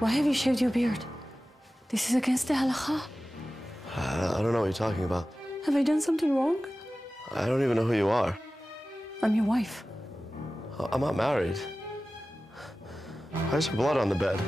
Why have you shaved your beard? This is against the halakha. I, I don't know what you're talking about. Have I done something wrong? I don't even know who you are. I'm your wife. I'm not married. Why's there blood on the bed?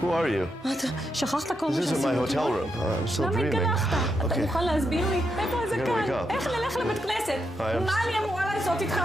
Who are you? אתה שכחת כל This מה isn't my שעשינו hotel אתמול? room. Uh, I'm still למה dreaming. התגלחת? אתה Okay. מוכן להסביר לי? איפה gotta wake הזקן? up. איך נלך לבית כנסת? I am- מה אני אמורה לעשות איתך?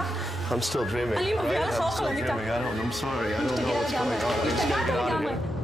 I'm still dreaming. אני מביאה Alright, לך I'm אוכל still למיטה. dreaming. I don't. I'm sorry. I don't know השתגע what's לגמרי. going on. I just gotta השתגעת get out of לגמרי. here.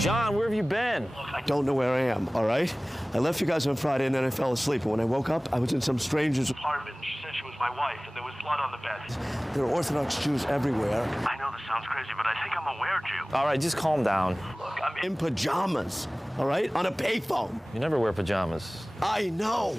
Jon, where have you been? I don't know where I am. All right. I left you guys on Friday and then I fell asleep. And when I woke up, I was in some stranger's apartment. She said she was my wife, and there was blood on the bed. There are Orthodox Jews everywhere I know this sounds crazy, but I think I'm a werejew. All right, just calm down. Look, I'm in. in pajamas. All right, on a payphone. You never wear pajamas. I know.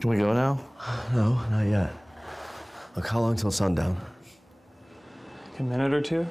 Can we go now? No, not yet. Look, how long till sundown? A minute or two?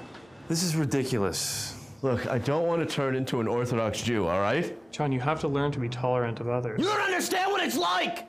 This is ridiculous. Look, I don't want to turn into an Orthodox Jew, all right? Jon, you have to learn to be tolerant of others. You don't understand what it's like!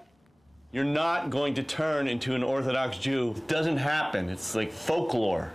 You're not going to turn into an Orthodox Jew. It doesn't happen. It's like folklore.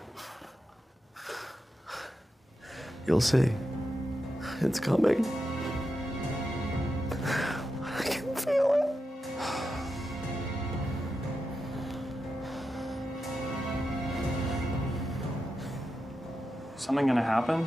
You'll see. It's coming. Something gonna happen?